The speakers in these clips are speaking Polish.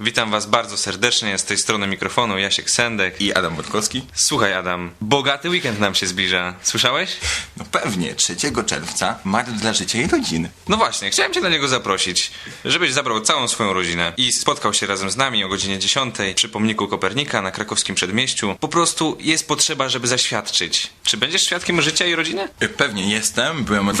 Witam Was bardzo serdecznie z tej strony mikrofonu Jasiek Sendek. I Adam Wodkowski? Słuchaj Adam, bogaty weekend nam się zbliża. Słyszałeś? No pewnie, 3 czerwca Marsz dla Życia i Rodziny. No właśnie, chciałem Cię na niego zaprosić, żebyś zabrał całą swoją rodzinę i spotkał się razem z nami o godzinie 10 przy pomniku Kopernika na krakowskim przedmieściu. Po prostu jest potrzeba, żeby zaświadczyć. Czy będziesz świadkiem życia i rodziny? Y, Pewnie jestem, byłem od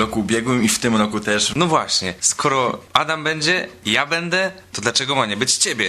roku ubiegłym i w tym roku też. No właśnie, skoro Adam będzie, ja będę, to dlaczego ma nie być ciebie?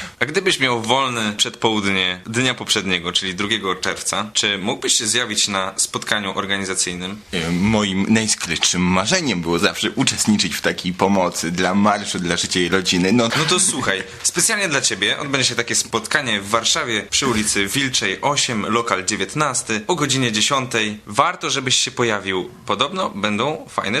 A gdybyś miał wolne przedpołudnie dnia poprzedniego, czyli 2 czerwca, czy mógłbyś się zjawić na spotkaniu organizacyjnym? Y, Moim najskrytszym marzeniem było zawsze uczestniczyć w takiej pomocy dla Marszu dla Życia i Rodziny. No, No to słuchaj, specjalnie dla ciebie odbędzie się takie spotkanie w Warszawie przy ulicy Wilczej 8, lokal 19 o godzinie 10. Warto, żebyś się pojawił. Podobno będą fajne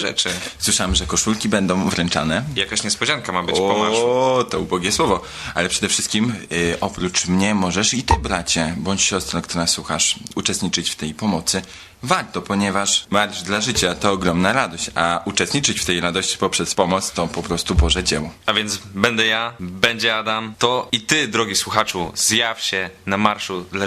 rzeczy. słyszałem, że koszulki będą wręczane. Jakaś niespodzianka ma być po marszu. O, to ubogie słowo. Ale przede wszystkim, y, oprócz mnie, możesz i ty, bracie, bądź siostro, która słuchasz, uczestniczyć w tej pomocy. Warto, ponieważ Marsz dla Życia to ogromna radość, a uczestniczyć w tej radości poprzez pomoc to po prostu Boże dzieło. A więc będę ja, będzie Adam, to i ty, drogi słuchaczu, zjaw się na Marszu dla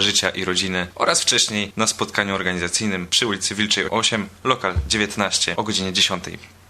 Życia i Rodziny oraz wcześniej na spotkaniu organizacyjnym przy ulicy Wilczej 8, lokal 19 o godzinie 10.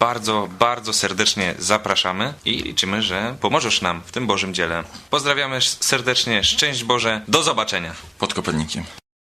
Bardzo, bardzo serdecznie zapraszamy i liczymy, że pomożesz nam w tym Bożym dziele. Pozdrawiamy serdecznie, szczęść Boże, do zobaczenia. Pod Kopernikiem.